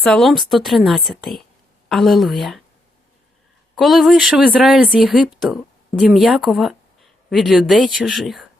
Псалом 113. Алелуя. Коли вийшов Ізраїль з Єгипту, дім Якова від людей чужих,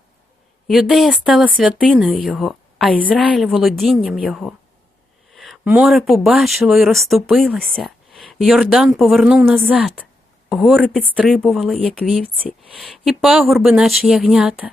Юдея стала святиною його, а Ізраїль володінням його. Море побачило і розступилося, Йордан повернув назад, гори підстрибували, як вівці, і пагорби, наче ягнята.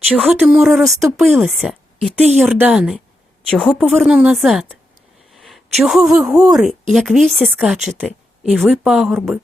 Чого ти, море, розступилося, і ти, Йордане, чого повернув назад? Чого ви гори, як вівці скачете, і ви пагорби,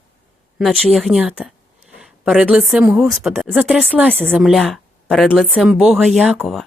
наче ягнята? Перед лицем Господа затряслася земля, перед лицем Бога Якова,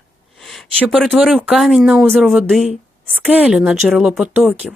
що перетворив камінь на озеро води, скелю на джерело потоків.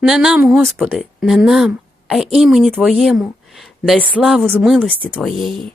Не нам, Господи, не нам, а імені Твоєму, дай славу з милості Твоєї,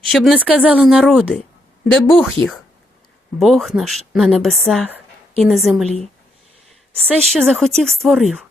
щоб не сказали народи, де Бог їх? Бог наш на небесах і на землі. Все, що захотів, створив,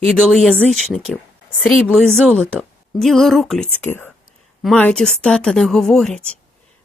ідоли язичників, срібло і золото, діло рук людських, мають уста та не говорять,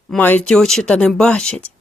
мають очі та не бачать,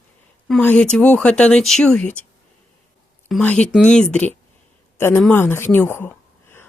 мають вуха та не чують, мають ніздрі, та нема в них нюху.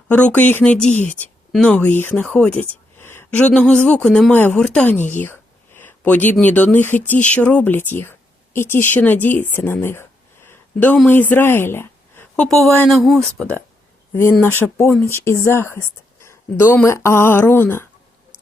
Руки їх не діють, ноги їх не ходять, жодного звуку немає в гуртанні їх. Подібні до них і ті, що роблять їх, і ті, що надіються на них. Дома Ізраїля, уповай на Господа, Він наша поміч і захист. Доми Аарона,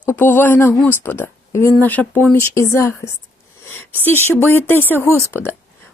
уповай на Господа, Він наша поміч і захист. Всі, що боїтеся Господа,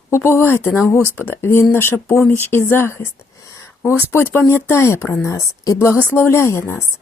уповайте на Господа, Він наша поміч і захист. Господь пам'ятає про нас і благословляє нас.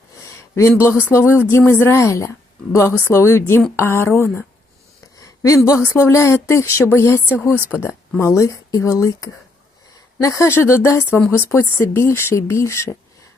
Він благословив дім Ізраїля, благословив дім Аарона. Він благословляє тих, що бояться Господа, малих і великих. Нехай же додасть вам Господь все більше і більше,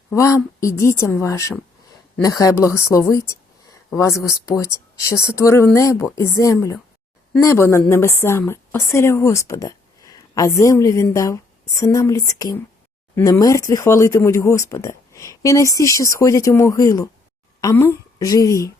вам і дітям вашим. Нехай благословить вас Господь, що сотворив небо і землю, небо над небесами, оселя Господа, а землю він дав синам людським. Не мертві хвалитимуть Господа, і не всі, що сходять у могилу, а ми живі.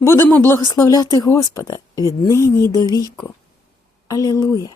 Будемо благословляти Господа від нині й до віку. Алілуя!